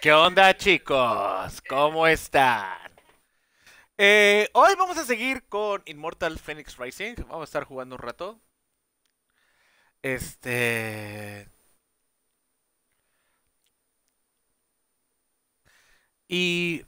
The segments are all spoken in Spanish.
¿Qué onda chicos? ¿Cómo están? Eh, hoy vamos a seguir con Immortal Phoenix Rising. Vamos a estar jugando un rato. Este... Y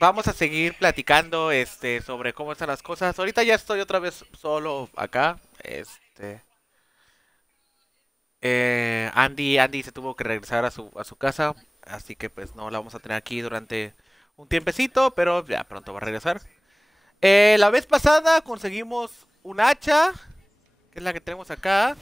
vamos a seguir platicando este sobre cómo están las cosas. Ahorita ya estoy otra vez solo acá. Este eh, Andy Andy se tuvo que regresar a su a su casa, así que pues no la vamos a tener aquí durante un tiempecito, pero ya pronto va a regresar. Eh, la vez pasada conseguimos un hacha, que es la que tenemos acá.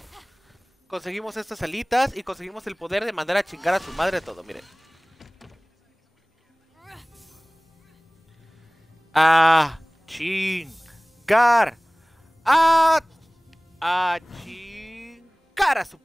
Conseguimos estas alitas y conseguimos el poder de mandar a chingar a su madre todo, miren. A chingar. A, a chingar a su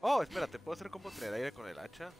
Oh, espérate, ¿puedo hacer combos en el aire con el hacha?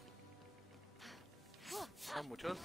Hay muchos.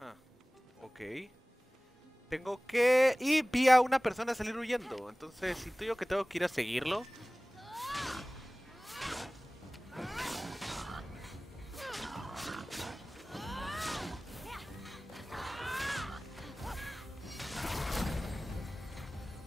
Ah, ok. Tengo que... Y vi a una persona salir huyendo. Entonces, si tú yo que tengo que ir a seguirlo.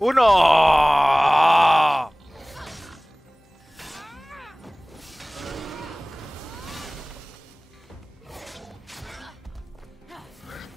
¡Uno!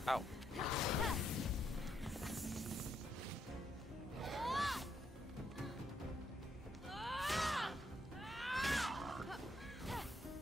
Au.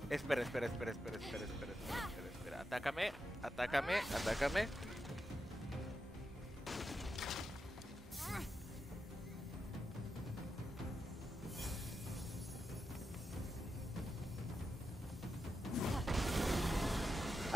Espera, espera, espera, espera, espera, espera, espera, espera. Atácame, atácame, atácame.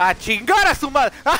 ¡A chingar a su madre! What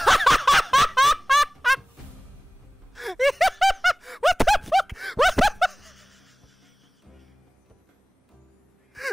the fuck? What the fuck?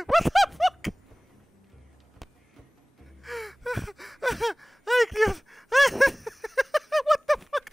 What the fuck? Ay, Dios. What the fuck?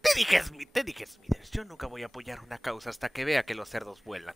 Te dije, Smith, te dije, Smithers, yo nunca voy a apoyar una causa hasta que vea que los cerdos vuelan.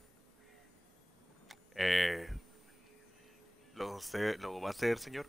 Eh... ¿Lo, sé, ¿Lo va a hacer, señor?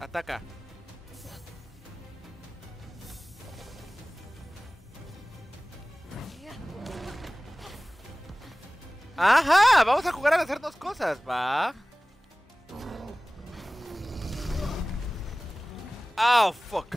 Ataca. Ajá, vamos a jugar a hacernos cosas, va. Oh, fuck.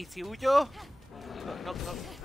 Y, si huyo? No, no, no.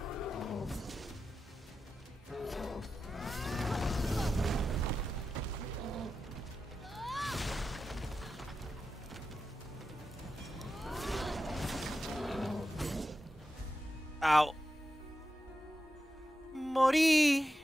Morí.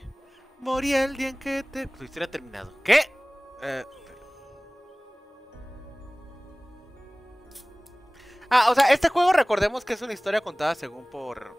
Morí el día en que te... Tu historia terminado. ¿Qué? O sea, este juego recordemos que es una historia contada según por...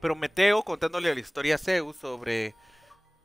Prometeo contándole la historia a Zeus sobre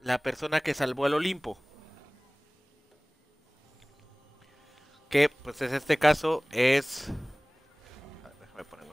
la persona que salvó el Olimpo. Que, pues, en este caso es... Déjame poner.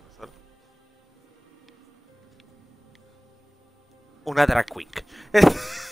Una drag queen.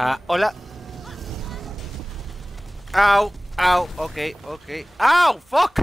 Ah, hola. Au, au, ok, ok. ¡Au! ¡Fuck!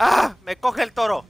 ¡Ah! Me coge el toro.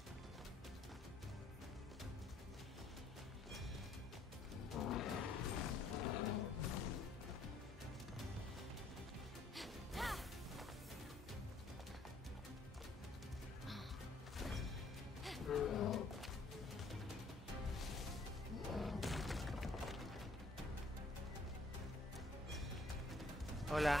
Hola.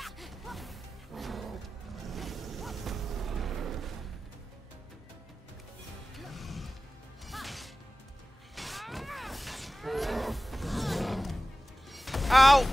¡Au!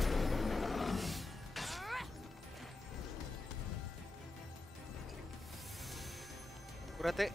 Cúrate.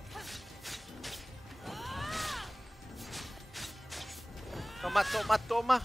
Toma, toma, toma.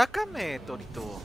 Atácame, Torito.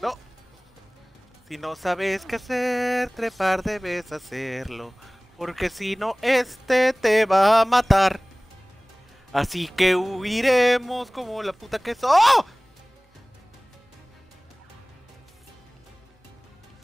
No. Si no sabes qué hacer, trepar debes hacerlo. Porque si no, este te va a matar. Así que huiremos como la puta que so. ¡Oh!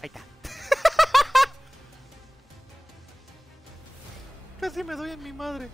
Ahí está. Casi me doy en mi madre.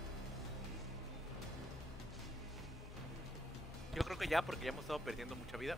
Yo creo que ya, porque ya hemos estado perdiendo mucha vida.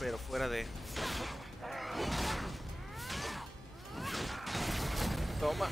Pero fuera de... Toma.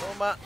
Toma.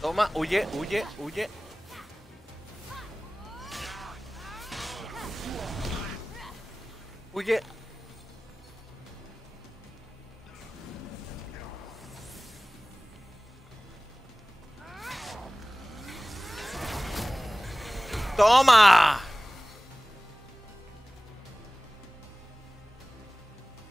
Toma, huye, huye. Huye.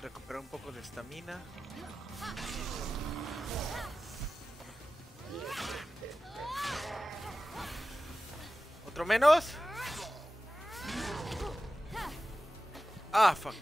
Recuperar un poco de estamina. ¿Otro menos? Ah, fuck.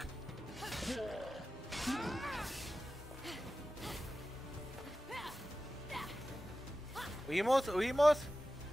Huimos, huimos.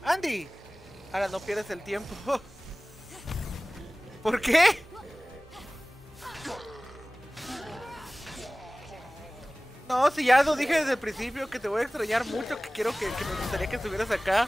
Andy. Ahora no pierdes el tiempo. ¿Por qué? No, si ya lo dije desde el principio que te voy a extrañar mucho, que quiero que, que me gustaría que estuvieras acá.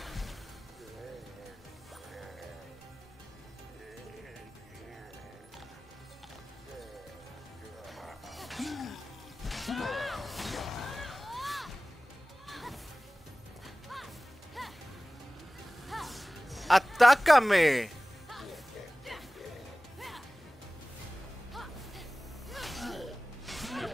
¡Atácame!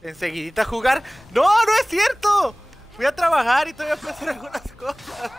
Enseguidita a jugar. ¡No, no es cierto! Fui a trabajar y todavía puedo hacer algunas cosas.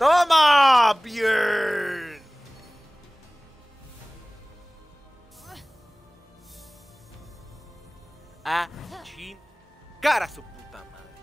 ¡Toma! ¡Bien! a chingar a su puta madre.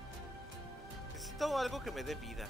Necesito algo que me dé vida.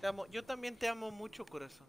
Te amo. Yo también te amo mucho, corazón.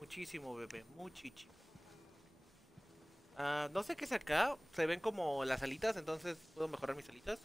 Muchísimo, bebé. Muchichi. Uh, ah, no sé qué es acá. Se ven como las alitas, entonces puedo mejorar mis alitas.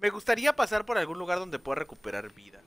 Me gustaría pasar por algún lugar donde pueda recuperar vida.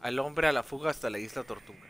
Al hombre a la fuga hasta la isla Tortuga.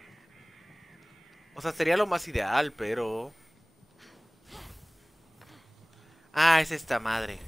O sea, sería lo más ideal, pero... Ah, es esta madre.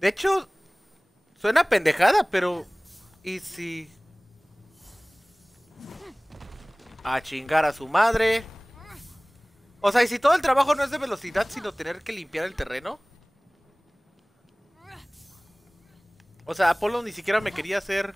De hecho, suena pendejada, pero... ¿Y si...? A chingar a su madre. O sea, ¿y si todo el trabajo no es de velocidad, sino tener que limpiar el terreno? O sea, Apolo ni siquiera me quería ser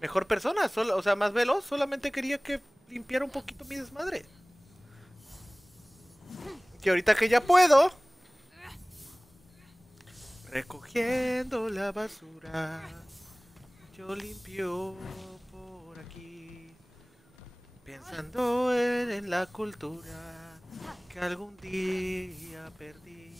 mejor persona, solo, o sea, más veloz, solamente quería que limpiara un poquito mi desmadre. Que ahorita que ya puedo... Recogiendo la basura, yo limpio por aquí, pensando en, la cultura que algún día perdí.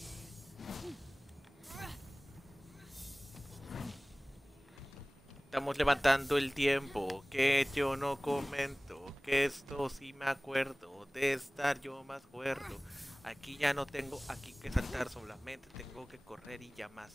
Estamos levantando el tiempo, que yo no comento, que esto sí me acuerdo de estar yo más cuerdo. Aquí ya no tengo aquí que saltar solamente, tengo que correr y ya más.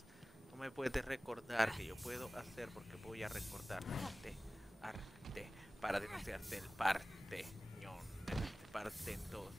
No me puedes recordar que yo puedo hacer porque voy a recordarte arte para denunciarte el parte ñón, parte en dos.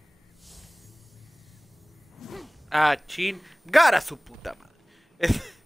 Ah, chin, gara su puta madre.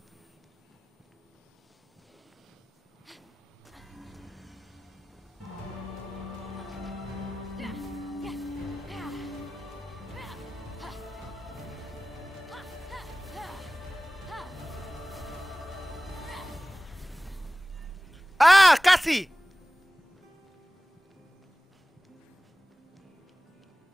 ¡Ah! ¡Casi!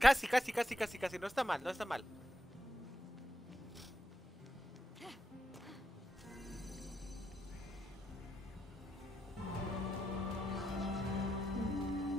Casi, casi, casi, casi, casi. No está mal, no está mal.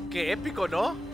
Qué épico, ¿no?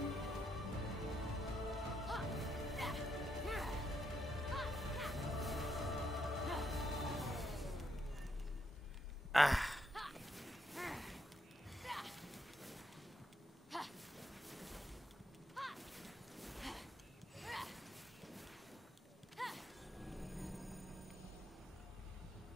Ah.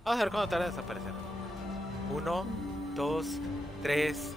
Vamos a ver cuándo tarda en desaparecer. 1, 2, 3,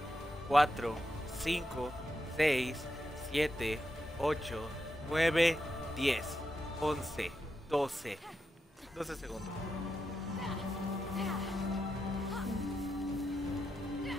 4, 5, 6, 7, 8, 9, 10, 11, 12. 12 segundos.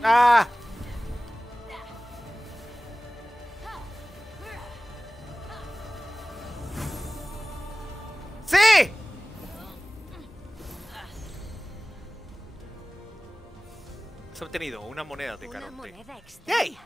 ¡Ah! ¡Sí! Has obtenido una moneda de Una Caronte. ¡Yay!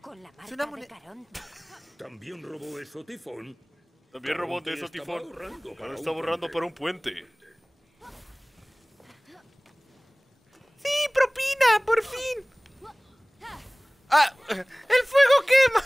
Con la marca una de moneda- Caronte. También robó eso Tifón. También robó de eso tifón. Ahora está borrando para un puente. ¡Sí, propina! ¡Por fin! ¡Ah! ¡El fuego quema!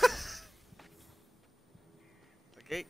ok.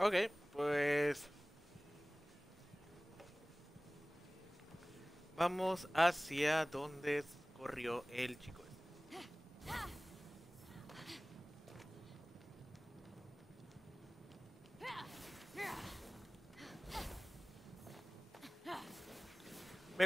Ok, pues... Vamos hacia donde corrió el chico.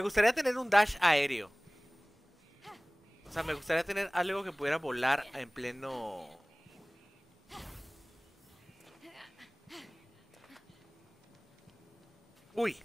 Me gustaría tener un dash aéreo. O sea, me gustaría tener algo que pudiera volar en pleno... Uy.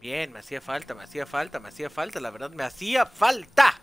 Bien, me hacía falta, me hacía falta, me hacía falta, la verdad, me hacía falta.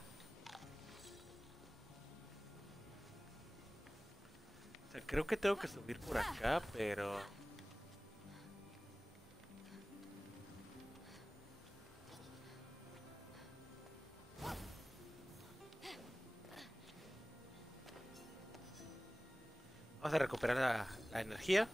Creo que tengo que subir por acá, pero... Vamos a recuperar la, energía.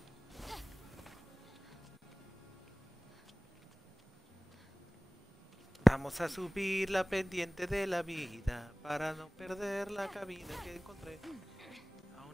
Vamos a subir la pendiente de la vida para no perder la cabina que encontré.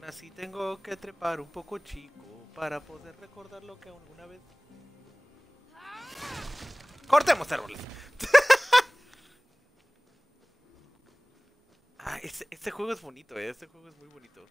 Así tengo que trepar un poco chico para poder recordar lo que alguna vez... ¡Cortemos árboles! ah, este, este juego es bonito, eh. Este juego es muy bonito.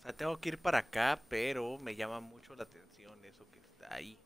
O sea, tengo que ir para acá, pero me llama mucho la atención eso que está ahí.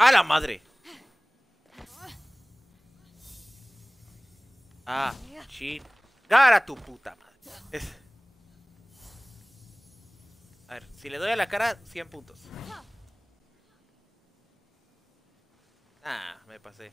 ¡A la madre! Ah, shit. ¡Gara tu puta madre! A ver, si le doy a la cara, 100 puntos. Ah, me pasé.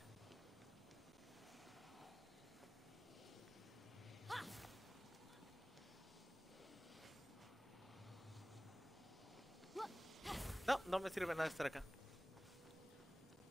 No, no me sirve nada estar acá.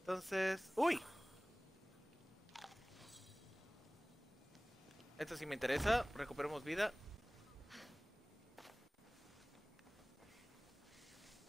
Entonces... ¡Uy! Esto sí me interesa. Recuperemos vida.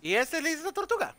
Y ese le hizo tortuga.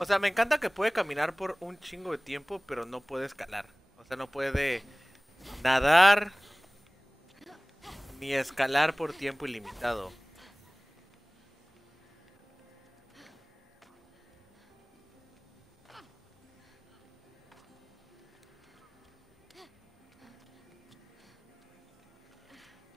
O sea, me encanta que puede caminar por un chingo de tiempo, pero no puede escalar. O sea, no puede nadar ni escalar por tiempo ilimitado.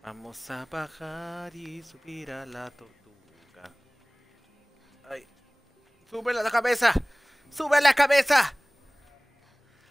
Vamos a bajar y subir a la tortuga. Ay. ¡Sube la cabeza! ¡Sube la cabeza!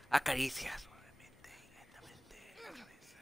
Acaricia suavemente y lentamente la cabeza.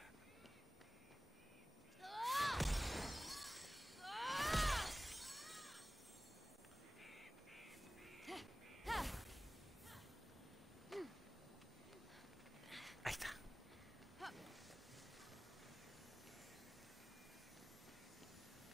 Ahí está.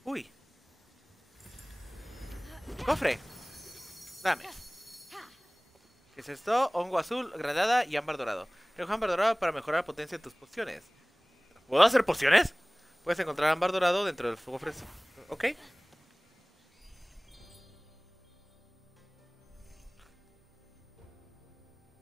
Uy. Cofre. Dame. ¿Qué es esto? Hongo azul, granada y ámbar dorado. Recoge ámbar dorado para mejorar la potencia de tus pociones. ¿Puedo hacer pociones? Puedes encontrar ámbar dorado dentro del cofre. Ok.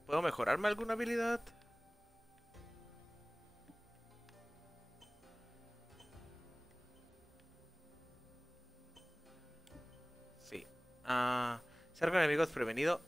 ¿Puedo mejorarme alguna habilidad? Sí. Ah... Cerco enemigos prevenido.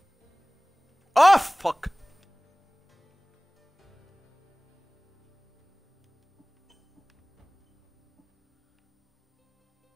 ¡Oh, fuck!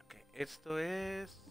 Ok, esto es...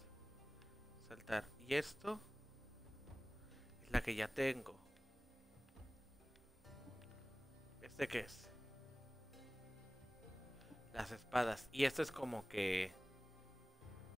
Saltar. Y esto... Es la que ya tengo. ¿Este qué es? Las espadas. Y esto es como que...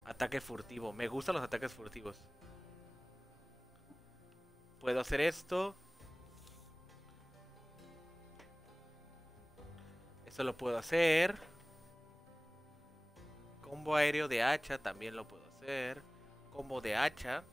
Ataque furtivo. Me gustan los ataques furtivos. Puedo hacer esto. Eso lo puedo hacer. Combo aéreo de hacha también lo puedo hacer. Combo de hacha.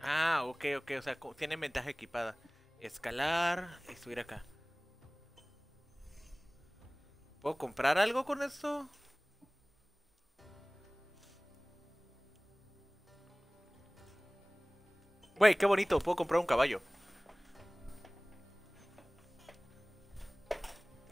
Ah, ok, ok, o sea, tiene ventaja equipada. Escalar y subir acá. ¿Puedo comprar algo con esto? Güey, qué bonito, puedo comprar un caballo.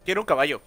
Quiero un caballo.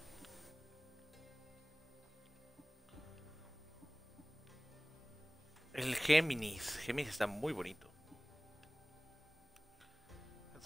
El Géminis. Géminis está muy bonito.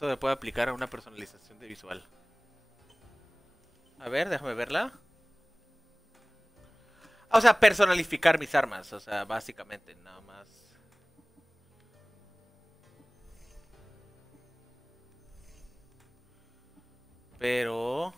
Eso se puede aplicar a una personalización de visual. A ver, déjame verla. O sea, personalificar mis armas. O sea, básicamente, nada más. Pero...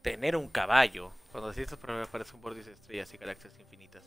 Tener un caballo. Cuando decís esto, me aparece un borde de estrellas y galaxias infinitas.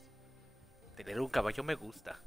Tener un caballo me gusta.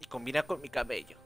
Y combina con mi cabello.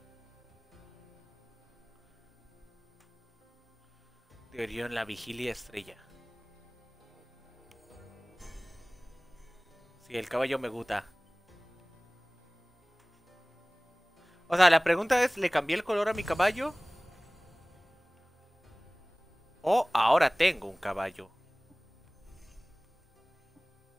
Teoría en la vigilia estrella. Sí, el caballo me gusta. O sea, la pregunta es, ¿le cambié el color a mi caballo? O ahora tengo un caballo.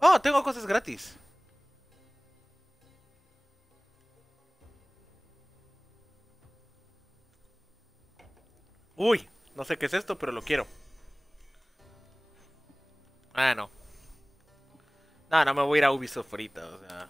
Oh, tengo cosas gratis. Uy, no sé qué es esto, pero lo quiero. Ah, no. No, no me voy a ir a Ubisoft o sea.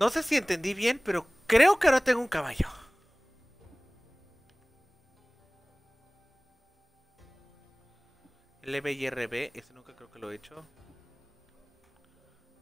No sé si entendí bien, pero creo que ahora tengo un caballo. LB y RB, este nunca creo que lo he hecho.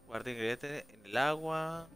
Guarda ingrediente en el agua.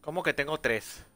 ¿Cómo que tengo tres?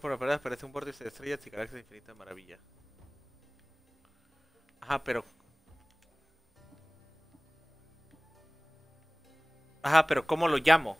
Por la pared aparece un vórtice de estrellas y galaxias de infinita maravilla. Ajá, pero... Ajá, pero ¿cómo lo llamo?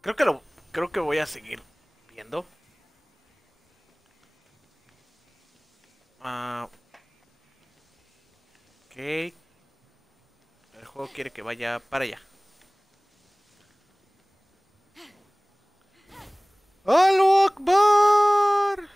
Creo que lo... Creo que voy a seguir viendo. Ah... ok. Juego quiere que vaya para allá. ¡Aló Akbar!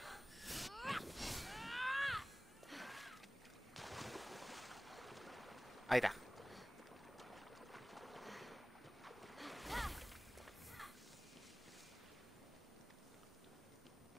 Ahí está.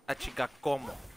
A chica, ¿cómo?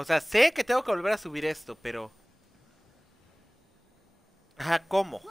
O sea, sé que tengo que volver a subir esto, pero... ¿cómo? O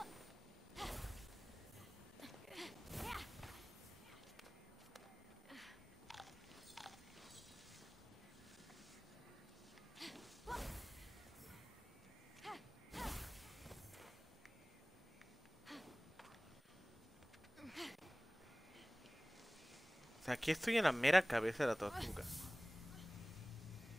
sea, aquí estoy en la mera cabeza de la tortuga.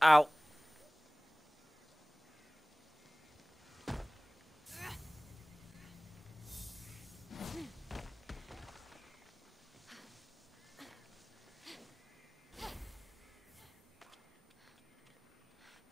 Au.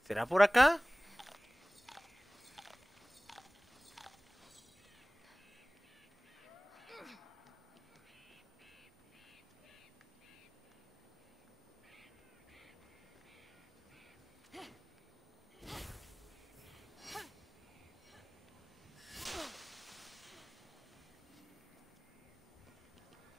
¿Será por acá?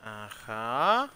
Ajá.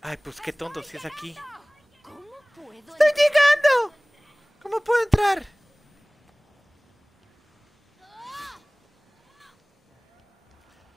Ay, pues qué tonto si es aquí. ¿Cómo puedo ¡Estoy llegando! ¿Cómo puedo entrar?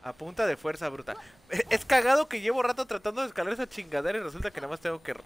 A punta de fuerza bruta. Eh, Es cagado que llevo rato tratando de escalar esa chingadera y resulta que nada más tengo que... Nada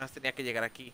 más tenía que llegar aquí.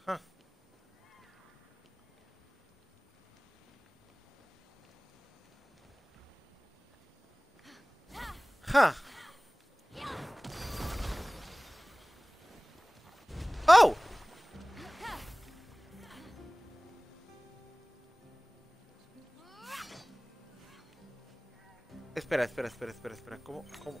Espera, espera, espera, espera, espera. ¿Cómo? ¿Cómo?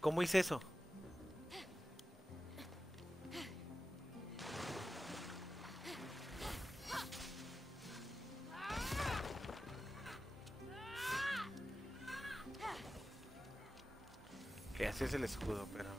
¿Cómo hice eso? Que así es el escudo, pero...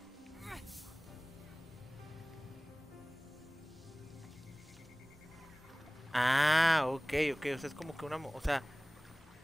Ah, ok, ok. O sea, es como que una... O sea...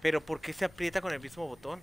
Pero ¿por qué se aprieta con el mismo botón?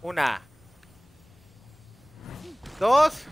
Una. Dos.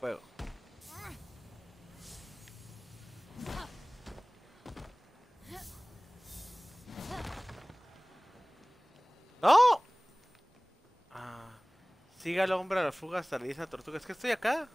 Fuego. ¡No! Siga al hombre a la fuga hasta la isla tortuga. Es que estoy acá.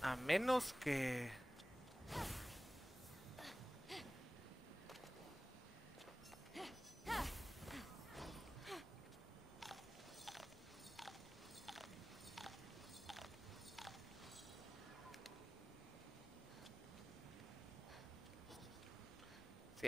A menos que...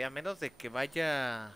A menos de que vaya...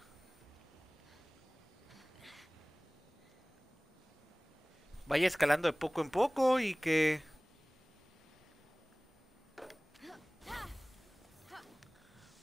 Vaya escalando de poco en poco y que...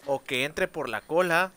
O que entre por la cola.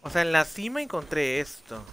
O sea, en la cima encontré esto.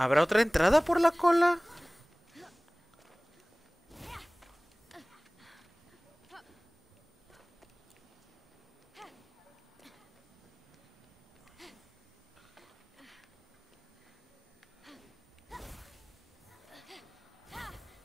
¿Habrá otra entrada por la cola?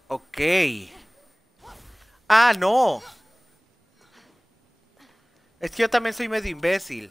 Ok. Ah, no. Es que yo también soy medio imbécil.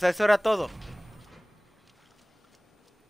Sea, eso era todo.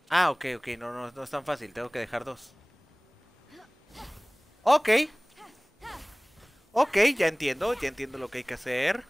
Ah, ok, ok. No, no, no es tan fácil. Tengo que dejar dos. Ok. Ok, ya entiendo. Ya entiendo lo que hay que hacer.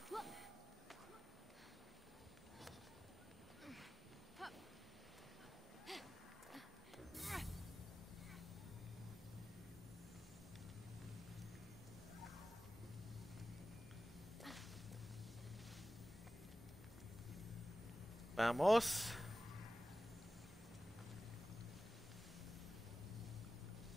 Vamos.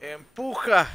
Empuja.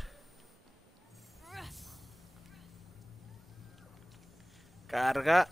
Carga.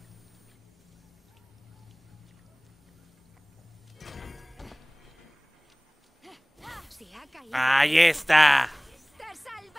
Ahí está.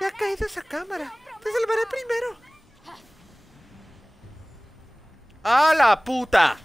Me ha caído esa cámara. Te salvaré primero. ¡A la puta!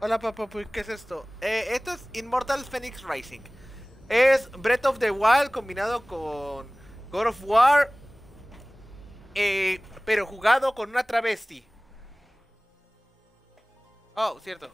Hola, papá, ¿qué es esto? Eh, esto es Immortal Phoenix Rising. Es Breath of the Wild combinado con God of War. eh, pero jugado con una travesti. Oh, cierto.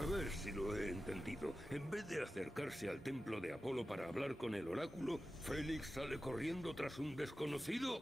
A ver si lo he entendido. En vez de acercarse al templo de Apolo para hablar con el oráculo, Félix sale corriendo tras un desconocido.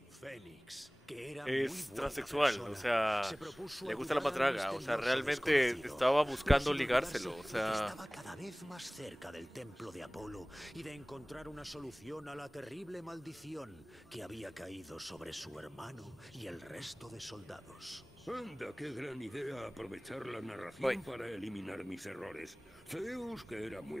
Fénix, que era Es transexual, persona, o sea, se le gusta la matraga, o sea, realmente estaba buscando ligárselo, o sea- estaba cada vez más cerca del templo de Apolo y de encontrar una solución a la terrible maldición que había caído sobre su hermano y el resto de soldados. Anda, qué gran idea aprovechar la narración Voy. para eliminar mis errores. Zeus, que era muy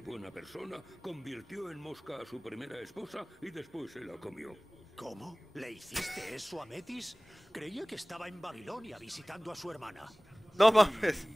buena persona, convirtió en mosca a su primera esposa y después se la comió. ¿Cómo? ¿Le hiciste eso a Metis? Creía que estaba en Babilonia visitando a su hermana. No mames.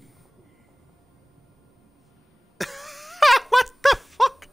What the fuck?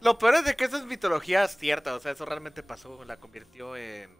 Lo peor es de que eso es mitología cierta, o sea, eso realmente pasó, la convirtió en,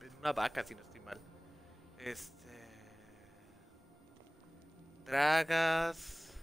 en una vaca, si no estoy mal. Este... Dragas...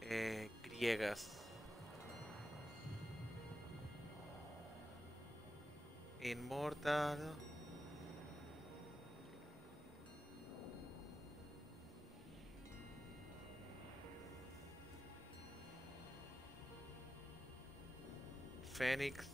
Eh, griegas. Inmortal. Fénix.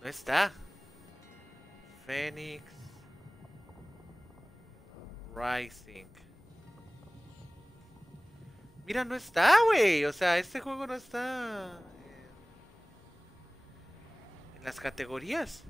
No está. Fénix. Rising. Mira, no está, güey. O sea, este juego no está en las categorías.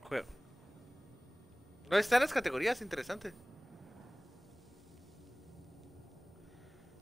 Juego. No está en las categorías, interesante.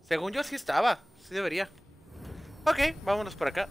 Según yo sí estaba, sí debería. Ok, vámonos por acá.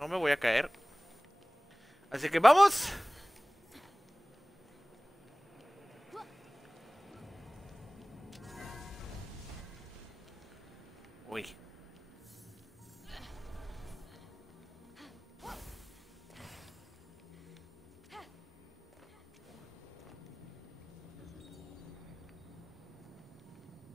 No me voy a caer. Así que vamos.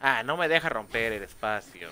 Ah, no me deja romper el espacio.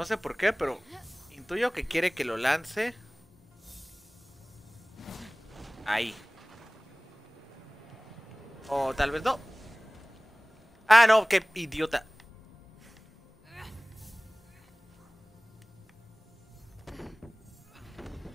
No sé por qué, pero intuyo que quiere que lo lance. Ahí. O tal vez no. Ah, no, qué idiota.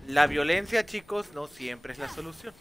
La violencia, chicos, no siempre es la solución.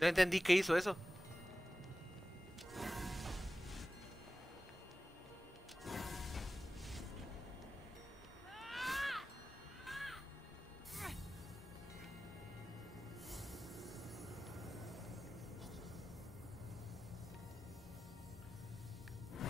No entendí qué hizo eso.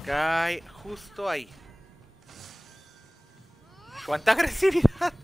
Cae justo ahí. ¿Cuánta agresividad?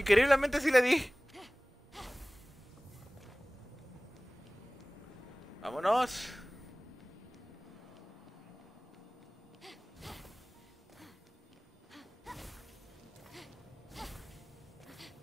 Increíblemente sí le di. Vámonos.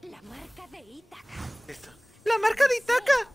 La marca de. Listo. ¡La marca de Itaca!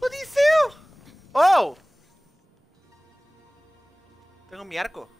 ¡Odiseo! ¡Oh! Tengo mi arco.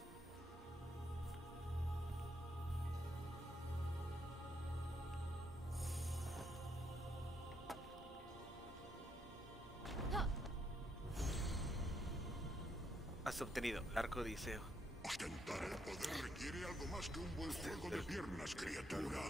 Has obtenido el arco de Iseo. Ostentar el poder requiere algo más que un buen juego de piernas, criatura.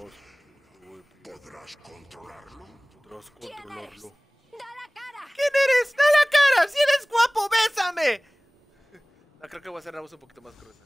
¿Podrás controlarlo? Podrás ¿Quién eres? controlarlo. ¡Da la cara! ¿Quién eres? ¡Da la cara! ¡Si eres guapo, bésame! No, creo que voy a hacer la voz un poquito más gruesa.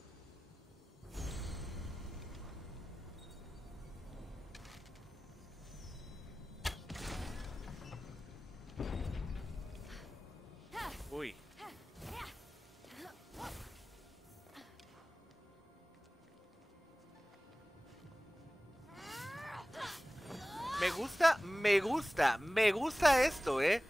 Gusta, me gusta esto, eh.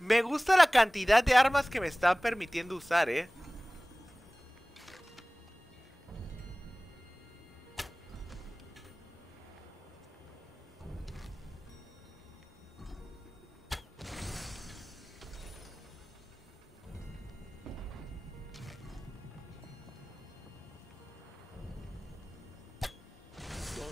Me gusta la cantidad de armas que me están permitiendo usar, eh.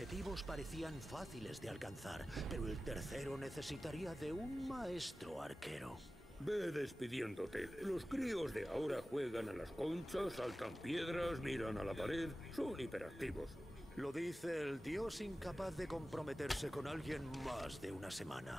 Objetivos parecían fáciles de alcanzar, pero el tercero necesitaría de un maestro arquero. Ve despidiéndote. Los críos de ahora juegan a las conchas, saltan piedras, miran a la pared. Son hiperactivos. Lo dice el dios incapaz de comprometerse con alguien más de una semana.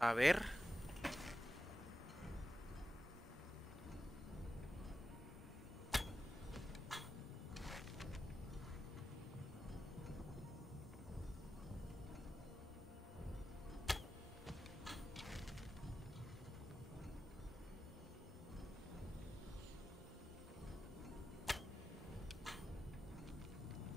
A ver.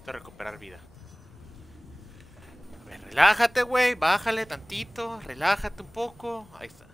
Necesito recuperar vida. Relájate, güey. Bájale tantito. Relájate un poco. Ahí está.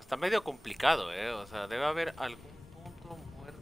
Está medio complicado, eh. O sea, debe haber algún punto muerto.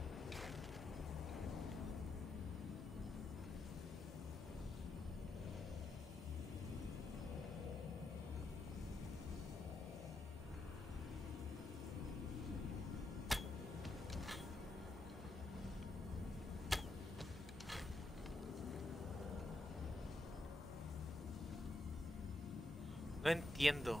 No entiendo.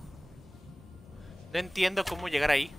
No entiendo cómo llegar ahí.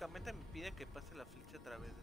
Técnicamente me pide que pase la flecha a través de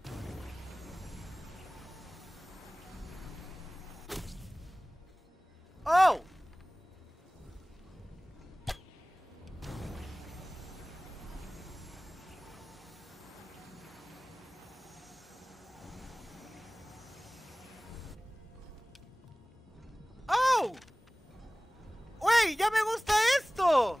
¡Ya me gusta esto!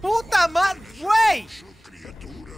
¡Puta madre! Criatura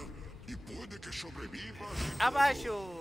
y puede que sobrevivas. Abajo.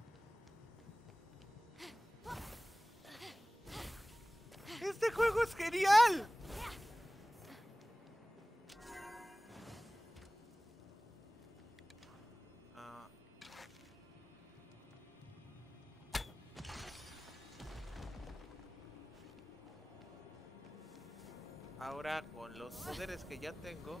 Los poderes que ya tengo.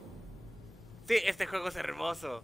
Sí, este juego es hermoso.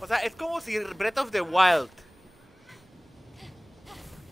O sea, es como si Breath of the Wild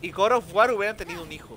y God of War hubieran tenido un hijo.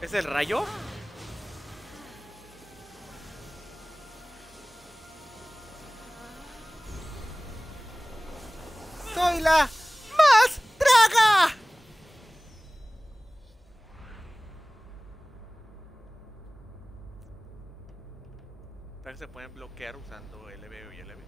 ¿Es el rayo? ¡Soy la más draga! Tal se pueden bloquear usando LB y LB.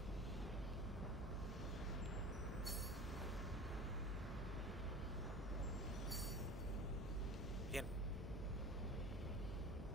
Bien.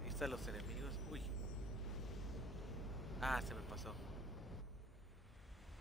Ahí están los enemigos. Uy. Ah, se me pasó.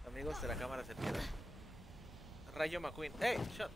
Amigos de la cámara se pierde. Rayo McQueen. ¡Ey! ¡Shot!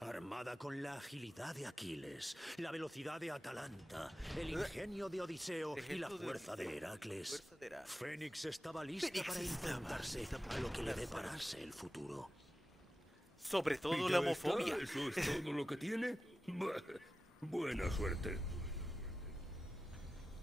Armada con la agilidad de Aquiles, la velocidad de Atalanta, el ingenio de Odiseo y la fuerza de Heracles. Fénix estaba lista Fénix para enfrentarse a lo que le deparase el futuro. Sobre ¿Y todo la está? homofobia. ¿Eso es todo lo que tiene? Buena suerte.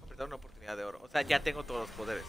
Apretar una oportunidad de oro. O sea, ya tengo todos los poderes.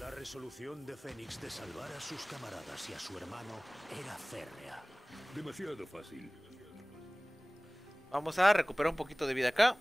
La resolución de Fénix de salvar a sus camaradas y a su hermano era férrea. Demasiado fácil. Vamos a recuperar un poquito de vida acá.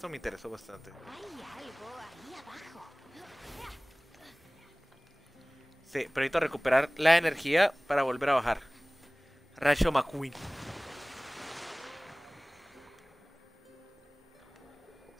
Esto me interesó bastante. Hay algo ahí abajo. Sí, pero necesito recuperar la energía para volver a bajar. Rayo McQueen.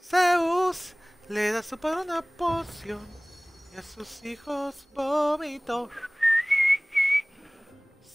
Zeus le da su padre una poción y a sus hijos vómito.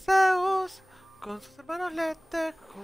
Zeus con sus hermanos le dejó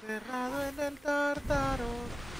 encerrado en el tártaro.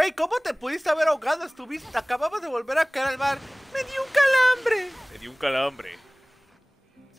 Güey, ¿cómo te pudiste haber ahogado? Estuviste, acababas de volver a caer al mar. Me dio un calambre. Me dio un calambre.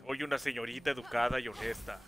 Soy una señorita educada y honesta.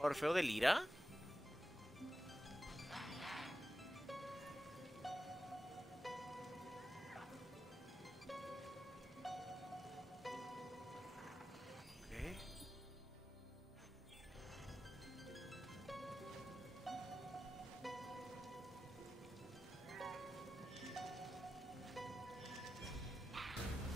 ¿Orfeo de Lira?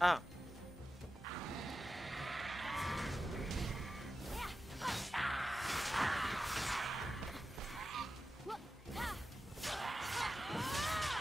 Ah.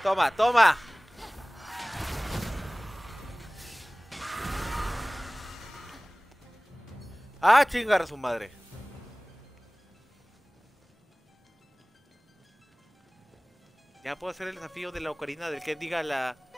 Toma, toma. Ah, chingar a su madre. Ya puedo hacer el desafío de la ocarina del que diga la...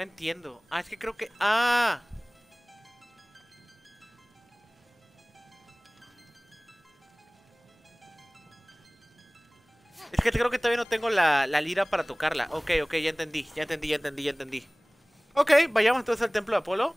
No entiendo. Ah, es que creo que... ¡Ah! Es que creo que todavía no tengo la, la lira para tocarla. Ok, ok, ya entendí, ya entendí, ya entendí, ya entendí. Ok, vayamos entonces al templo de Apolo.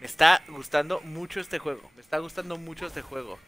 Me está gustando mucho este juego. Me está gustando mucho este juego.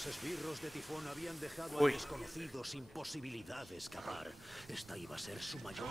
Los esbirros de Tifón habían dejado Uy. al desconocido sin posibilidad de escapar. Esta iba a ser su mayor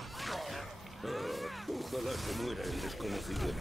Ojalá se muera el desconocido.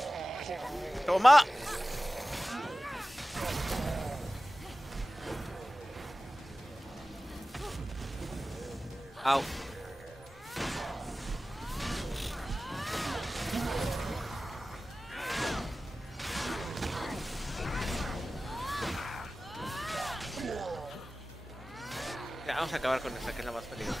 A acabar con esta que es la más peligrosa.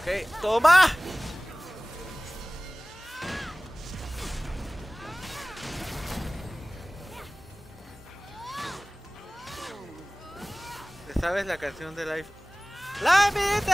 Ok, toma. ¿Te sabes la canción de Life? Life is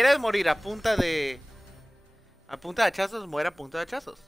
quieres morir a punta de... A punta de hachazos, muere a punta de hachazos.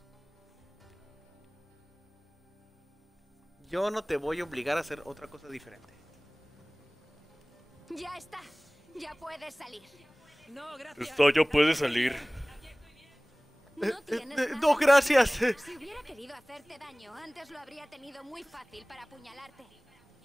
Yo no te voy a obligar a hacer otra cosa diferente. Ya está. Ya puedes salir. No, gracias. ya puede salir. No tienes eh, nada no, gracias. Si hubiera querido hacerte daño, antes lo habría tenido muy fácil para apuñalarte.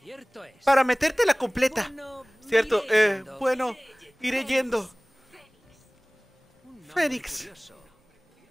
Cierto es. Para meterte la completa. Bueno, Cierto, iré eh, yendo. bueno, iré yendo. Curioso.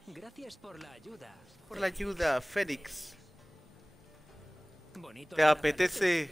Gracias por la ayuda. Por la ayuda, Fénix. Bonito ¿Te apetece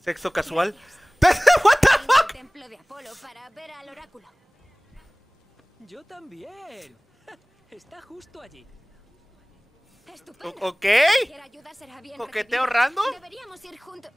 sexo casual? What the Vengo al templo de Apolo para ver al oráculo. brazalete. Yo también. Está justo allí. Estupendo. O- ¿Ok? ¿Coqueteo random? Deberíamos ir juntos.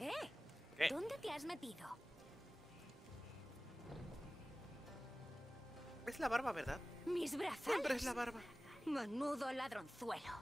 ¿Eh? ¿Qué? ¿Dónde te has metido? Es la barba, ¿verdad? Mis brazos. Siempre es la barba. Menudo ladronzuelo.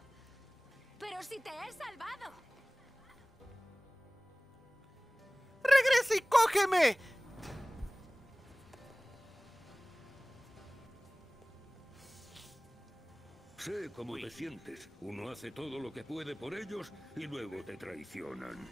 Pero si te he salvado. ¡Regresa y cógeme! Sé cómo te sientes. Uno hace todo lo que puede por ellos y luego te traicionan.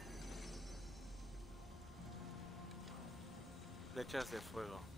Flechas de fuego.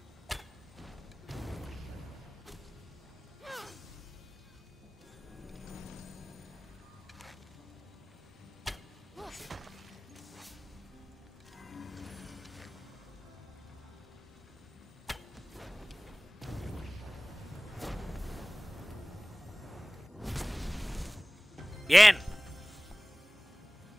Bien.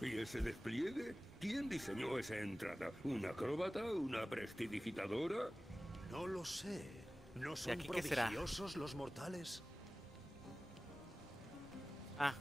¿Y ese despliegue? ¿Quién diseñó esa entrada? ¿Un acróbata? ¿Una prestidigitadora? No lo sé. ¿No son aquí qué será? los mortales? Ah.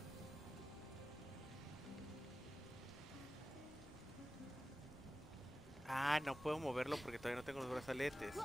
Ah, no puedo moverlo porque todavía no tengo los brazaletes.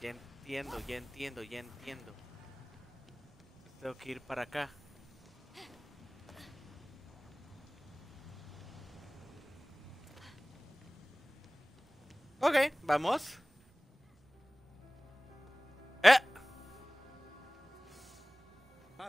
Ya entiendo, ya entiendo, ya entiendo. Tengo que ir para acá. Ok, vamos.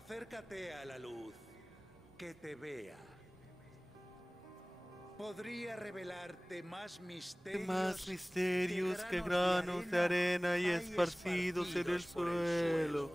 Acércate a la luz, que te vea. Podría revelarte más misterios. Más misterios que granos de arena y hay esparcidos en el por suelo.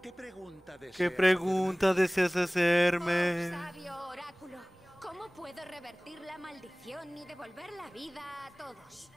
¿Qué pregunta ¿Qué deseas pregunta deseas Oh, hacerme? sabio oráculo, ¿cómo puedo revertir la maldición y devolver la vida a todos?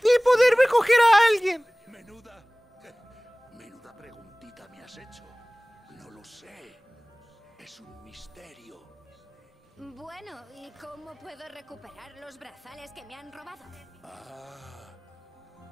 Y poderme coger a alguien. Menuda. Menuda preguntita me has hecho. No lo sé. Es un misterio. Bueno, ¿y cómo puedo recuperar los brazales que me han robado?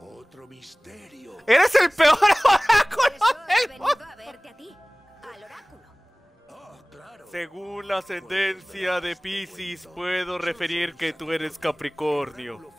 Otro misterio. ¡Eres el peor oráculo del a verte a ti, al oráculo. Oh, claro. Según la ascendencia de Pisces, puedo referir que tú eres Capricornio.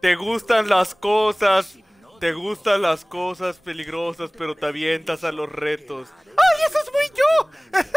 Te gustan las cosas, te gustan las cosas peligrosas, pero te avientas a los retos. ¡Ay, eso es muy yo!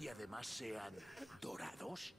Y además sean dorados.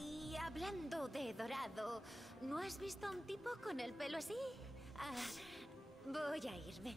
Y hablando de dorado, ¿no has visto a un tipo con el pelo así? Ah, voy a irme.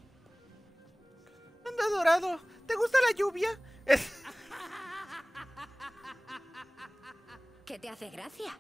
Anda dorado, ¿te gusta la lluvia? Es- ¿Qué te hace gracia?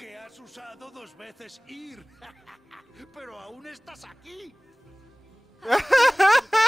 Que has usado dos veces ir. Pero aún estás aquí.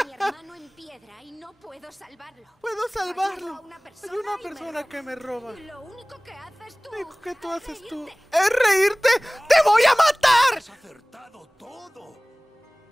Mi hermano en piedra y no puedo salvarlo. Puedo salvarlo. una Hay persona una y me persona roba. que me roba. Y lo único que haces tú único que tú es haces tú reírte. es reírte. ¡Te voy a matar! Has acertado todo.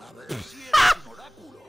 A ver si eres un oráculo.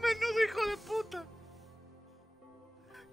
Menudo hijo de puta.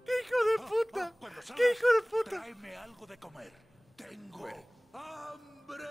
¡Qué hijo de puta! Ah, Cuando ¡Qué hijo de puta! Tráeme algo de comer. Tengo hambre.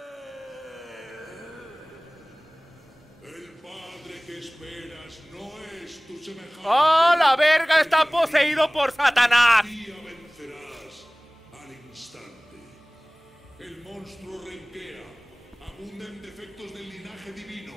El padre que esperas no es tu semejante. ¡Oh, la verga! Está poseído por Satanás. día vencerás al instante. El monstruo renquea, abunda en defectos del linaje divino.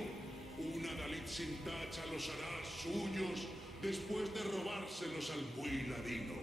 Una Dalit sin tacha los hará suyos después de robárselos al muy ladino.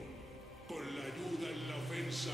Con la ayuda en la ofensa.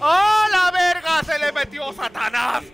¡Oh, la verga! Se le metió Satanás.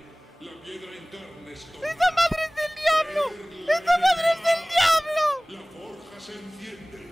¡Esa madre es del diablo! ¡Esa madre es del diablo! La forja se enciende,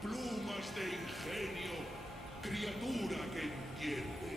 plumas de ingenio, criatura que entiende.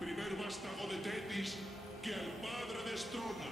Primer vástago de Tetis que al padre destrona.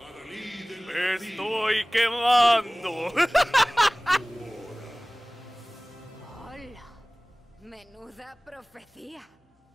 Adalí del ¡Me estoy quemando! Hola. Menuda profecía.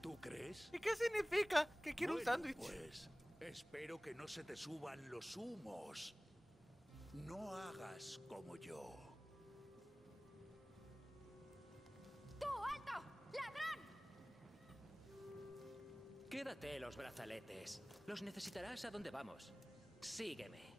¿Tú crees? ¿Y qué significa? Que quiero un sándwich. Pues espero que no se te suban los humos. No hagas como yo. ¡Tú, alto! ¡Ladrón! Quédate los brazaletes. Los necesitarás a donde vamos. Sígueme.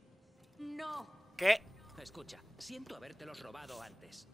No. ¿Qué? Escucha, siento habértelos robado antes.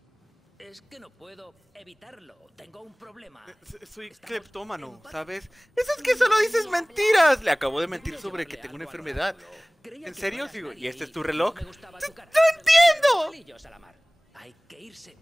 Es que no puedo evitarlo. Tengo un problema. S- Soy cleptómano. ¿sabes? Eso es que solo dices mentiras. Le acabo de mentir sobre que tengo una enfermedad. ¿En serio? Digo, ¿y este es tu reloj? no me gustaba ¡T- tu cara. ¡No entiendo! Palillos a la mar. Hay que irse.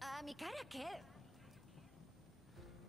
¿A mi cara qué?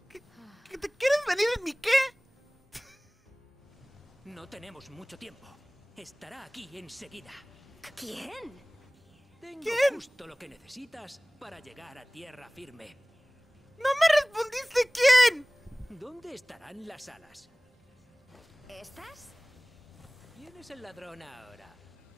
¿Que ¿Te quieres venir en mi qué? No tenemos mucho tiempo. Estará aquí enseguida. ¿Quién? Tengo ¿Quién? justo lo que necesitas para llegar a tierra firme. ¡No me respondiste quién! ¿Dónde estarán las alas? ¿Estas? ¿Quién es el ladrón ahora?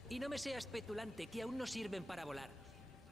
Y no me seas petulante, que aún no sirven para volar.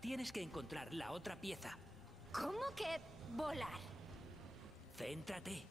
Tienes que encontrar la otra pieza. ¿Cómo que volar? Céntrate.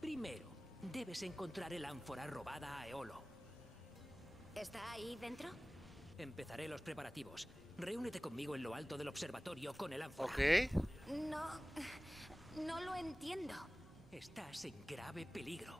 Primero, debes encontrar el ánfora robada a Eolo. ¿Está ahí dentro? Empezaré los preparativos. Reúnete conmigo en lo alto del observatorio con el ánfora. Ok. No. No lo entiendo. Estás en grave peligro.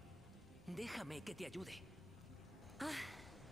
Déjame que te ayude.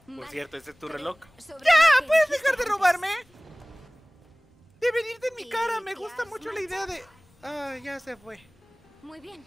Por Vale, cierto, ¿ese es tu reloj? ¡Ya! ¿Puedes dejar de robarme? De venirte en mi ¿Y cara. Me gusta mucho la idea de... Ah, ya se fue. Muy bien.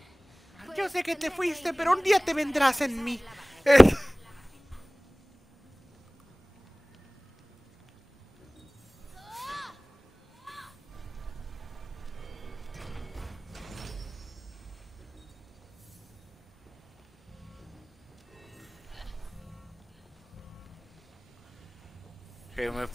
Yo Pues sé que te fuiste, pero un día te vendrás en mí.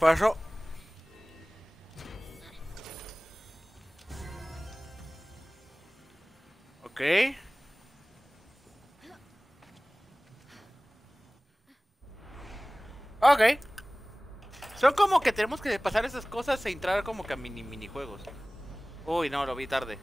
la barrera. Eh, ¿Qué me pasó? Ok. Ok. Son como que tenemos que pasar esas cosas e entrar como que a mini minijuegos. Uy, no, lo vi tarde.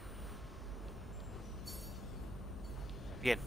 Bien.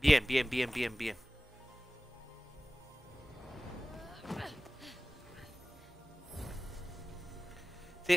Bien, bien, bien, bien, bien.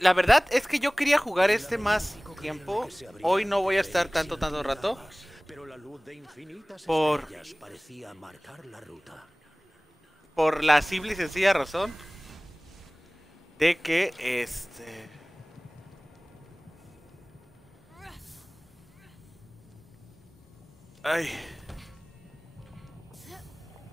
La verdad es que yo quería jugar este más tiempo. Hoy no voy a estar tanto, tanto rato. Por-. Por la simple y sencilla razón de que este. Ay.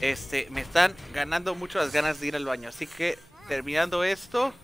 Este, me están ganando mucho las ganas de ir al baño. Así que, terminando esto.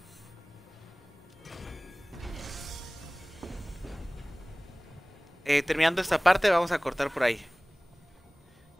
eh, terminando esta parte, vamos a cortar por ahí.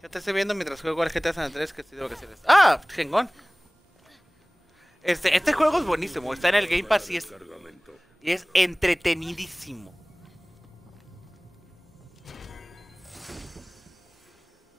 Ya te estoy viendo mientras juego al GTA San Andrés que estoy de vacaciones. ¡Ah! ¡Chingón! Este, este juego es buenísimo. Está en el Game Pass y es, y es entretenidísimo.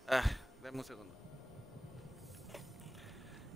Ah, dame un segundo.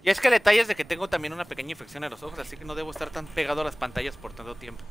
Y es que el detalle es de que tengo también una pequeña infección en los ojos, así que no debo estar tan pegado a las pantallas por tanto tiempo.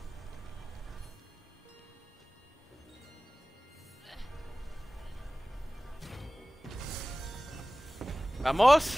Vamos.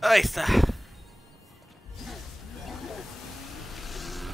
Ahí está.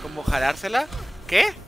¿Cómo jalársela? ¿Qué?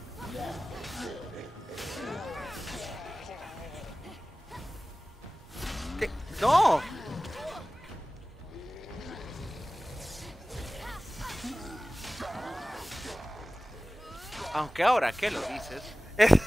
¡No! Aunque ahora que lo dices.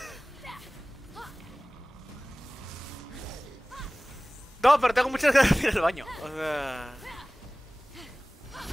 No, pero tengo muchas ganas de ir al baño. O sea.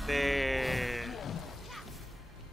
De...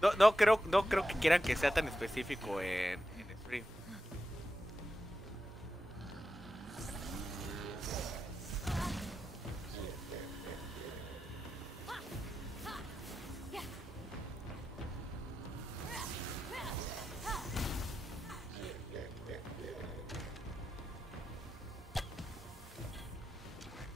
No, no creo, no creo que quieran que sea tan específico en, en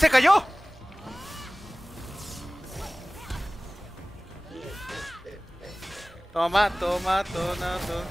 se cayó! Toma, toma, toma, toma.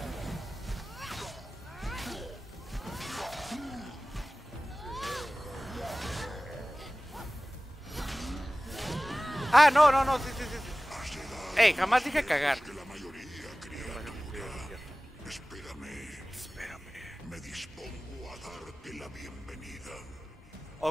Ah, no, no, no, sí, sí, sí. sí. Ey, jamás dije cagar.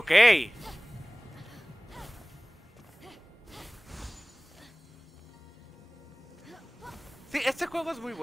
Que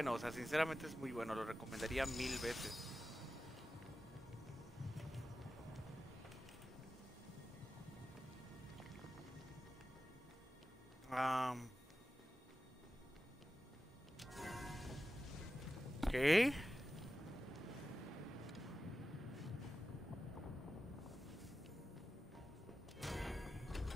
bueno, o sea, sinceramente es muy bueno, lo recomendaría mil veces.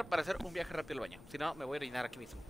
Para hacer un viaje rápido al baño. Si no, me voy a orinar aquí mismo.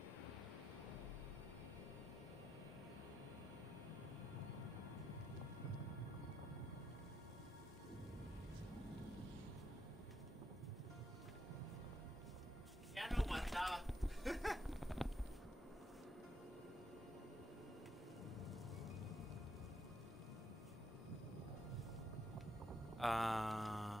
Ah,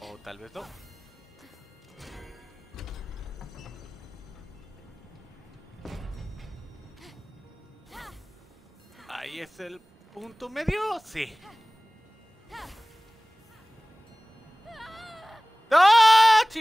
o tal vez no. Ahí es el punto medio, sí.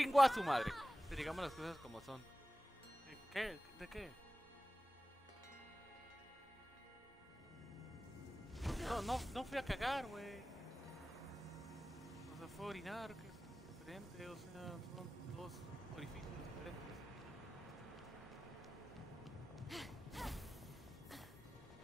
Chingó a su madre. Digamos las cosas como son. ¿Qué? ¿De qué? No, no, no fui a cagar, güey. O sea, fue a orinar, que es diferente, o sea, son dos orificios diferentes.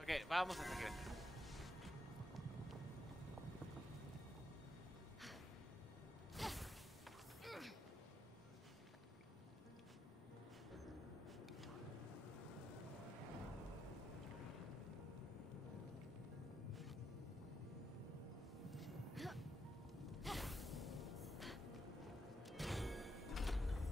Ok, vamos a seguir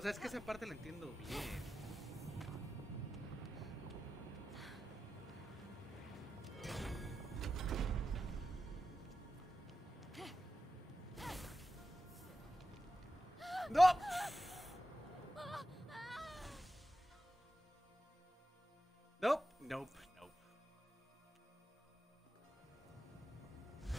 O sea, es que esa parte la entiendo bien.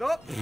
Nope.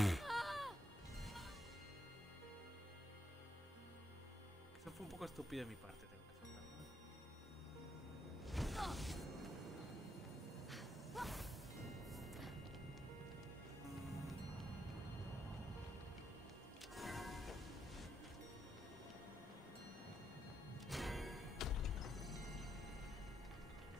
Eso fue un poco estúpido de mi parte, tengo que aceptarlo.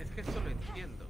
Es que esto lo entiendo.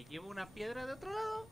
Me llevo una piedra de otro lado?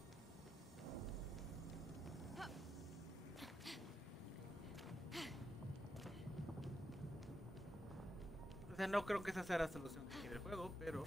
O sea, no creo que esa sea la solución que quiere el juego, pero...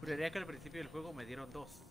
Juraría que al principio del juego me dieron dos.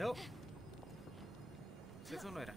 No. Eso no era.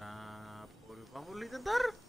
Ah, pues vamos a intentar.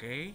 Ok.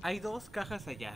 Hay dos cajas allá.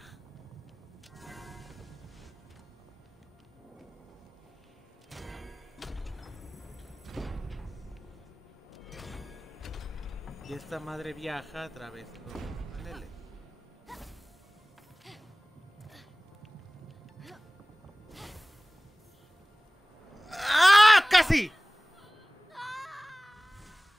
Y esta madre viaja a través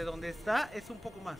O sea, de donde está es un poco más.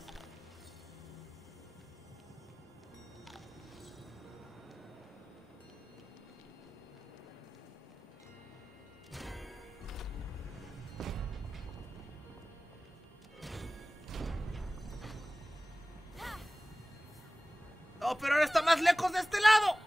No, pero ahora está más lejos de este lado.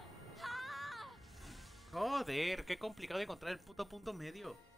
Joder, qué complicado encontrar el puto punto medio.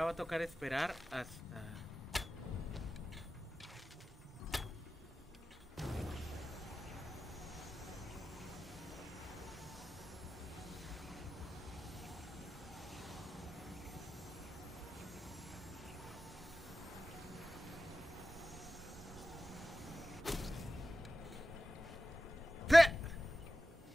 Ahora va a tocar esperar hasta...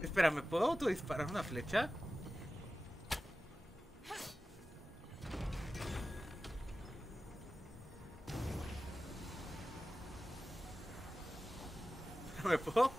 Espera, ¿me puedo autodisparar una flecha? ¿Me puedo?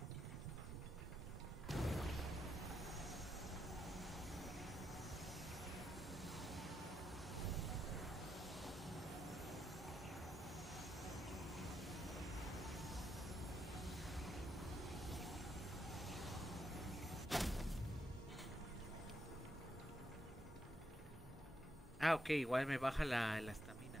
Ah, ok, igual me baja la la estamina.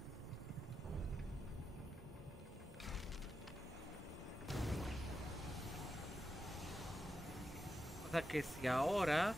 o sea que si ahora...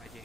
Oye.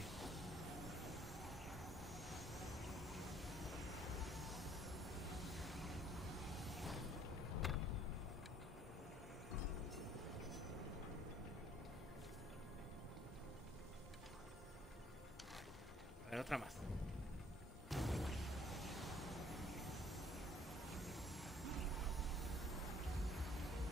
A ver, otra más.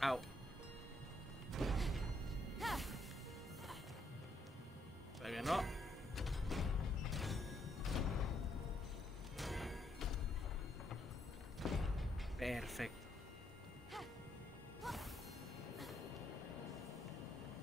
Au. Todavía no. Perfecto.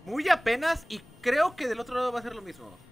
Muy apenas y creo que del otro lado va a ser lo mismo.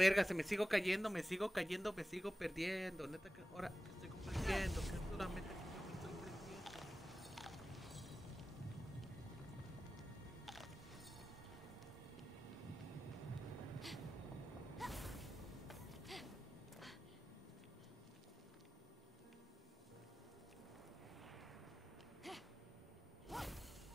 Verga, se me sigo cayendo, me sigo cayendo, me sigo perdiendo. Neta que ahora estoy comprendiendo,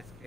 O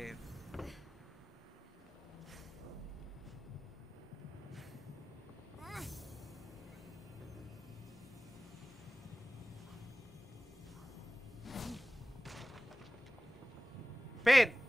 sea,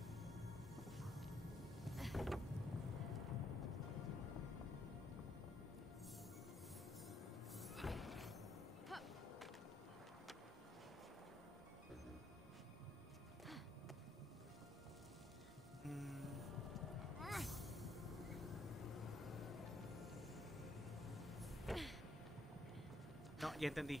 No, ya entendí.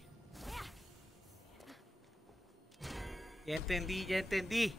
Ya entendí, ya entendí.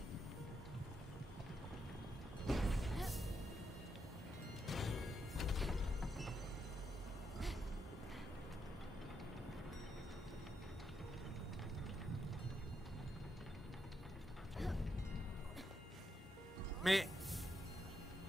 Me,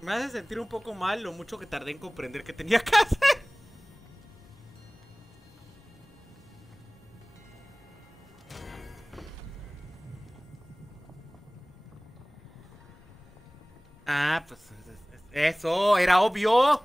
me hace sentir un poco mal lo mucho que tardé en comprender que tenía que Ah, pues es- es- eso, era obvio.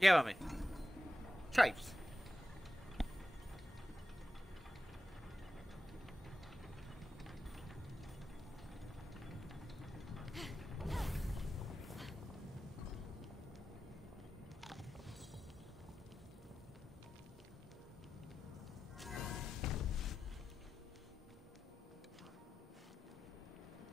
Llévame. Chives.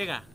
Llega.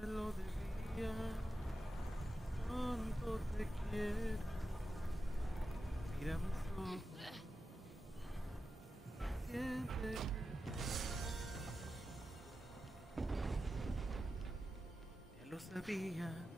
Me lo debía. Tanto te quiero. Mira mis ojos. Siente Ya lo sabía.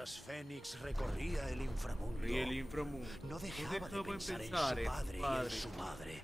Mientras Fénix recorría el inframundo, y el inframundo. no dejaba, de en pensar, pensar en su padre y en su madre.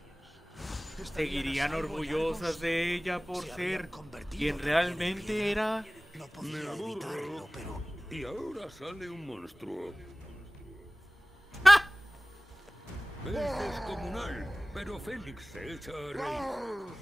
Seguirían orgullosas de ella por se ser quien en realmente era. No Me podía evitarlo, pero Y ahora sale un monstruo. Es descomunal, pero Félix se echa a reír.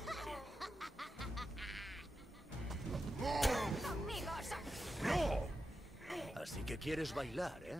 Quieres bailar, ¿eh?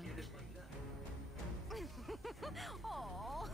oh,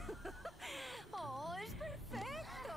oh, es perfecto.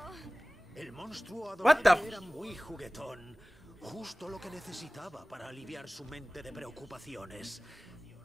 El monstruo What the adorable era muy juguetón, justo lo que necesitaba para aliviar su mente de preocupaciones.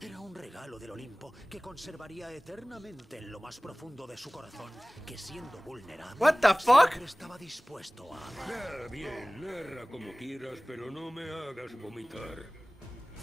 Era un regalo del Olimpo que conservaría eternamente en lo más profundo de su corazón, que siendo vulnerable, What the fuck? estaba dispuesto a amar. Ya, bien, narra como quieras, pero no me hagas vomitar.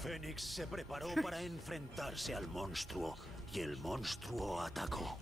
Fénix se preparó para enfrentarse al monstruo y el monstruo atacó.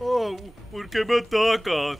Oh, ¿por qué me atacas?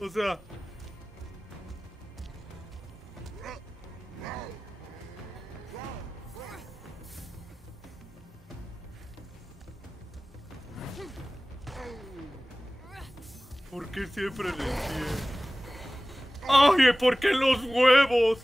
O sea. ¿Por qué siempre en el pie? ¡Ay! ¿Por qué los huevos?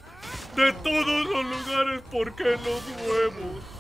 De todos los lugares, ¿por qué los huevos?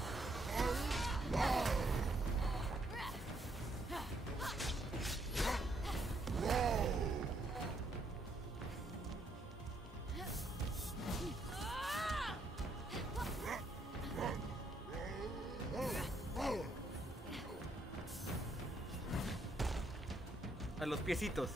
Piecitos.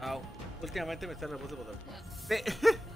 Au. Últimamente me está la voz de botón.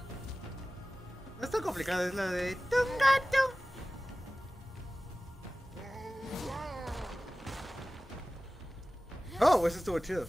No es tan complicado, es la de Tungato. Oh, eso estuvo chido.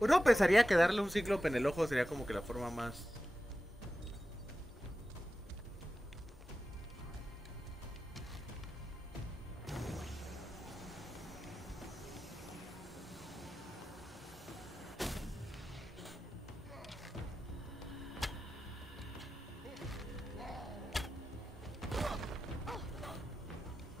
Uno pensaría que darle un cíclope en el ojo sería como que la forma más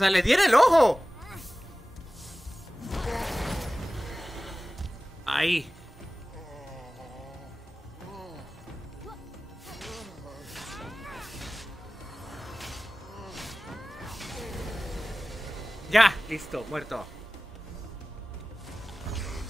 sea, le diera el ojo. Ahí. Ya, listo, muerto.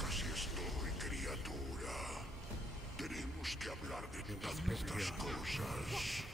Casi estoy, criatura. Tenemos que hablar de tantas cosas.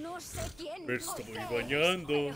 No sé quién. Me estoy bañando.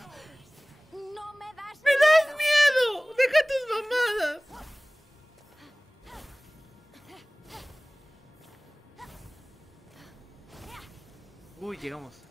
Llegamos.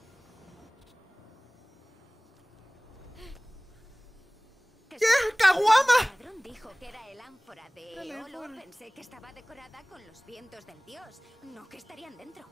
Que ¡Ya, sí. caguama! El ladrón dijo que era el ánfora de Eolo. Pensé que estaba decorada con los vientos del dios, no que estarían dentro.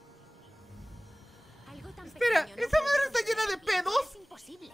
Algo tan Espera, pequeño no ¿esa puede madre está llena de pedos? Es imposible.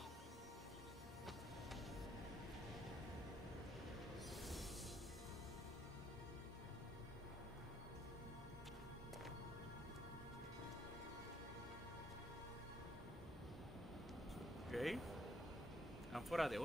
De.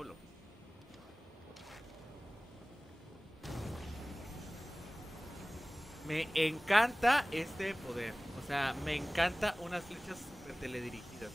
Me encanta este poder. O sea, me encanta unas flechas teledirigidas.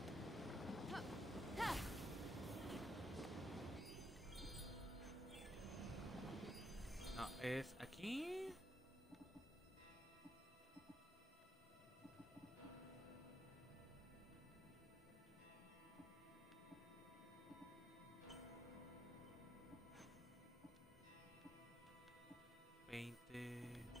Veinte.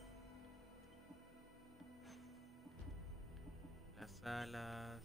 Las alas.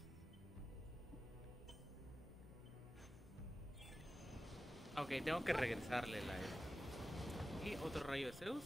Ok, tengo que regresarle la E. Y otro rayo de Zeus.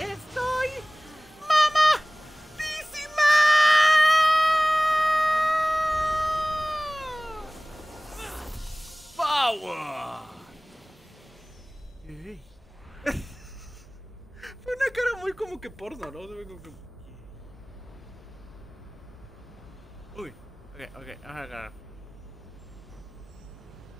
¡Estoy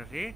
así.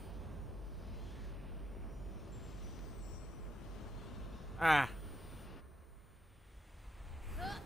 Ah.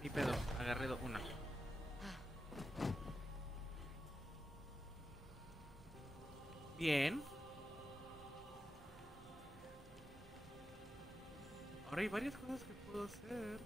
Y pedo, agarré una. Bien. Ahora hay varias cosas que puedo hacer.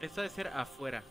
Esto debe ser afuera.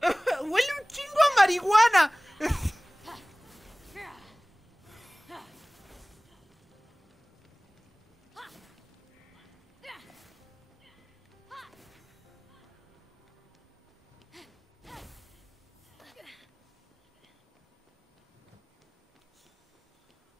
¡Huele un chingo a marihuana!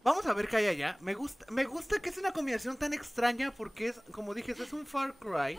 Vamos a ver qué hay allá. Me gusta, me gusta que es una combinación tan extraña porque es, como dije, es un Far Cry.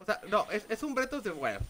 O sea, no, es, es un Breath of the Wild.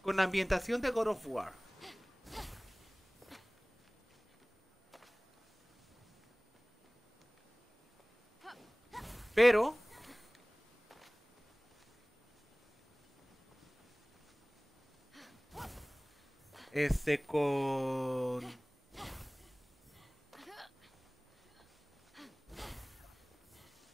Con ambientación de God of War. Pero Este con...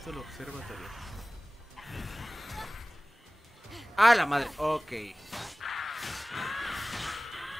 Esto lo observatorio. Ah, la madre. Ok.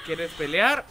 ¿Quieres pelear?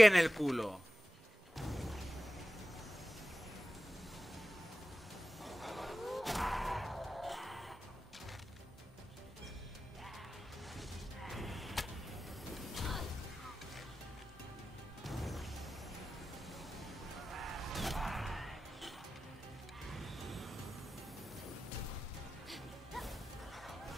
En el culo.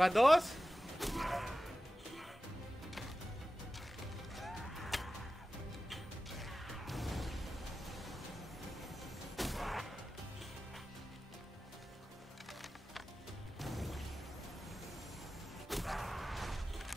¿Van dos?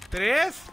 Tres.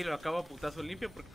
Y lo acabo a putazo limpio porque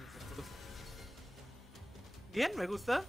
Bien, me gusta.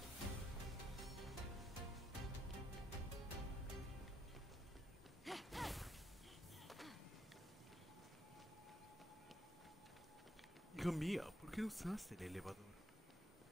Hijo mío, ¿por qué usaste el elevador?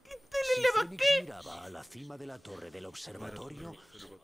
Si Fénix miraba a la cima de la torre del observatorio,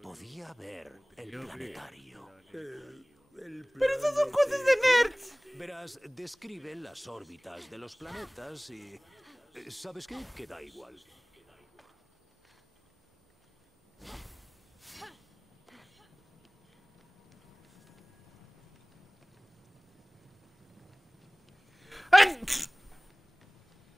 podía ver el planetario. ¡Pero esas son cosas de nerds! Verás, describe las órbitas de los planetas y... eh, ¿Sabes qué? Que da igual.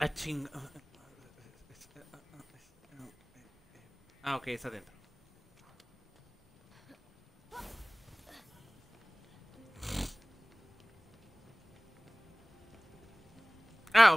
Ah, ching. Ah, ok, está adentro. Ah.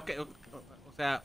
O, sea,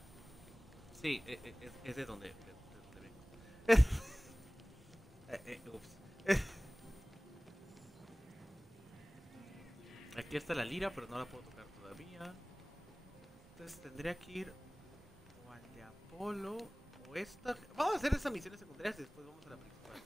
sí, e- e- es, de donde, de-. Eh, eh. Aquí está la lira, pero no la puedo tocar todavía. Entonces tendría que ir o al de Apolo o esta. Vamos a hacer esas misiones secundarias y después vamos a la principal.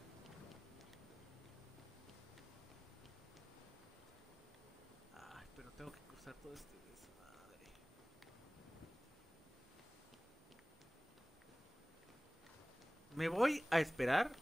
Ay, pero tengo que cruzar todo este desmadre. Me voy a esperar.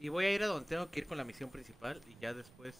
Y voy a ir a donde tengo que ir con la misión principal y ya después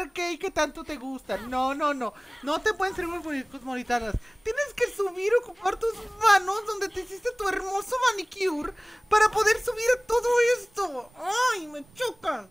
arcade que tanto te gusta. No, no, no. No te pueden ser servir cosmoritanas. Pues, Tienes que subir, ocupar tus manos donde te hiciste tu hermoso manicure para poder subir a todo esto. ¡Ay, me chocan!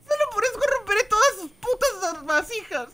Solo por eso romperé todas sus putas vasijas.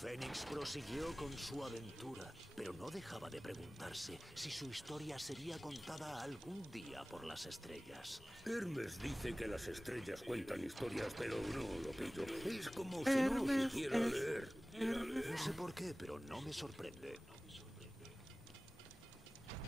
Fénix prosiguió con su aventura, pero no dejaba de preguntarse si su historia sería contada algún día por las estrellas. Hermes dice que las estrellas cuentan historias, pero no lo pillo. Es como si no supiera leer. No sé por qué, pero no me sorprende.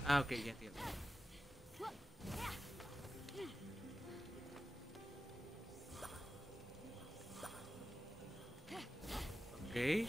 Ah, ok, ya entiendo. Ok.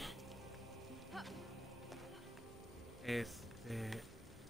Este.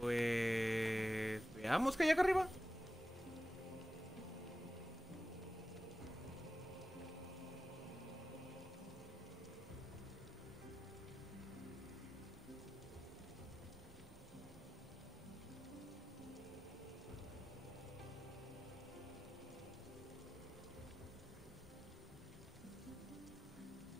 Pues. Veamos que hay acá arriba.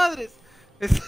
Madres. Es-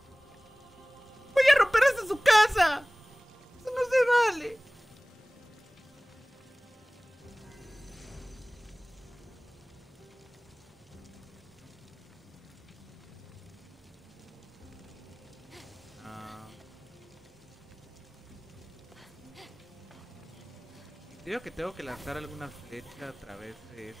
Creo que tengo que lanzar alguna flecha a través de esto.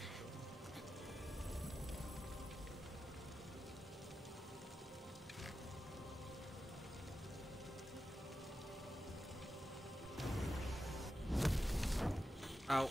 Au.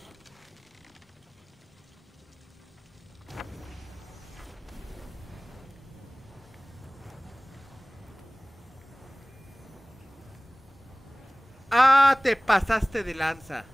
Ah, te pasaste de lanza.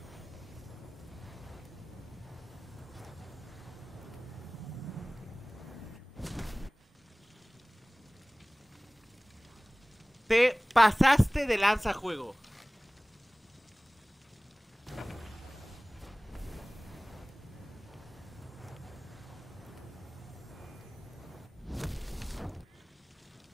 Te pasaste de lanza, juego.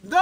¡No!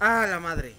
¡Ah, la madre!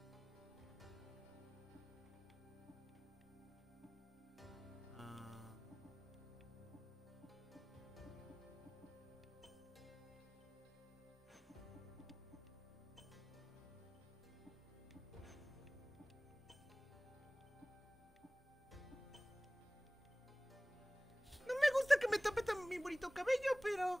Que me tape tan mi bonito cabello, pero...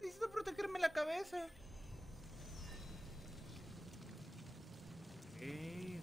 Necesito protegerme la cabeza. Entonces-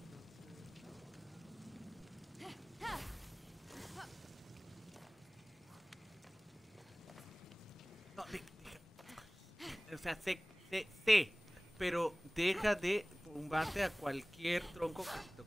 No, de- deja. O sea, sé, sé, sé, pero deja de tumbarte a cualquier tronco que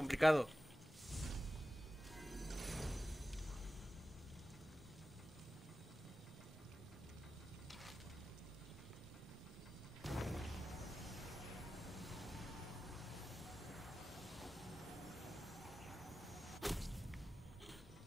complicado.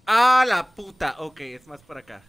Ah, la puta. Ok, es más por acá.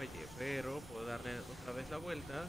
fallé, pero puedo darle otra vez la vuelta.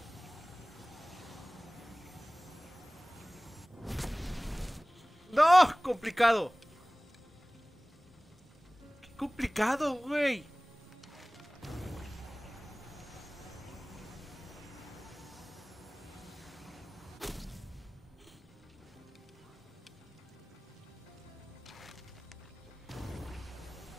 ¡No! ¡Complicado! ¡Qué complicado, güey!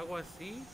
Hago así...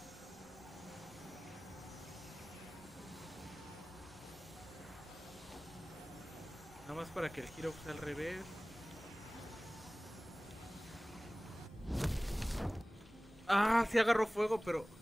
Nada más para que el giro sea al revés. Ah, sí agarró fuego, pero...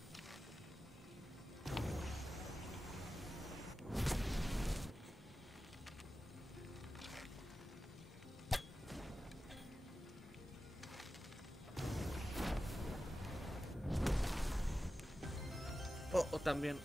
Oh, o también...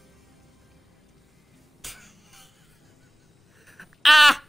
¡Ah!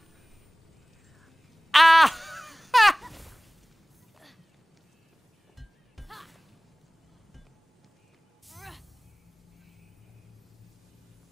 ¡Ah!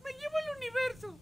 ¡Me llevo el universo!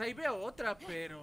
Ahí veo otra, pero...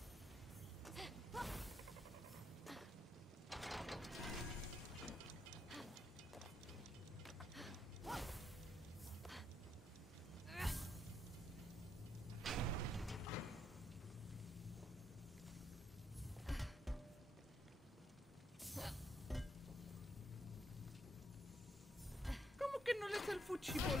¿Cómo que no le hace el fuchibol?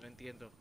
No entiendo.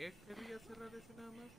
¿Qué quería cerrar ese nada más?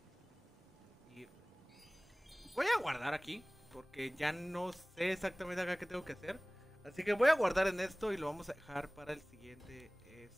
Voy a guardar aquí, porque ya no sé exactamente acá qué tengo que hacer. Así que voy a guardar en esto y lo vamos a dejar para el siguiente stream.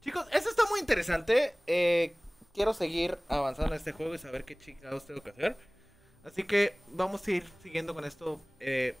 Chicos, esto está muy interesante. Eh, quiero seguir avanzando en este juego y saber qué chingados tengo que hacer. Así que vamos a ir siguiendo con esto eh,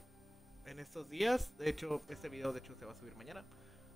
en estos días. De hecho, este video de hecho se va a subir mañana.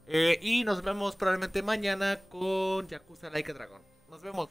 Eh, y nos vemos probablemente mañana con Yakuza Like a Dragon. Nos vemos.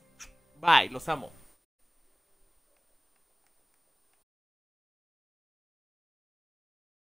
Bye, los amo.